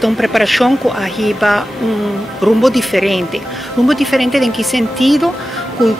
é uma preparação que arriba um rumbo diferente. Rumbo diferente em que sentido? Que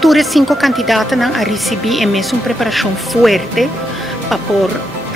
todos os cinco candidatos a receber é mesmo uma preparação forte para por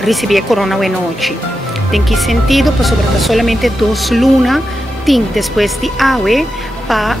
receber a corona hoje. Em que sentido? Para sobretudo solamente duas lunas tem depois de AUE para a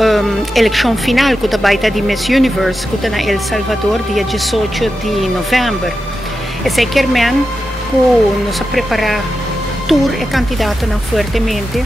um, eleição final que vai estar de Miss Universe que na El Salvador dia 18 de novembro. E sei que que nos preparar tour e candidato não fortemente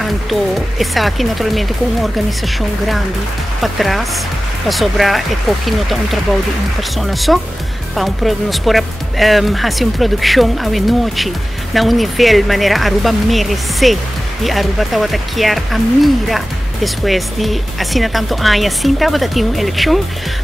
anto essa aqui naturalmente com uma organização grande para trás para sobrar e que não um trabalho de uma pessoa só para um, nos por um, fazer uma produção à noite na um nível maneira Aruba merece e Aruba estava a querer a mira depois de assim tanto anos assim estava a ter uma eleição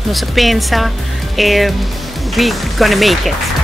não se pensa eh, we gonna make it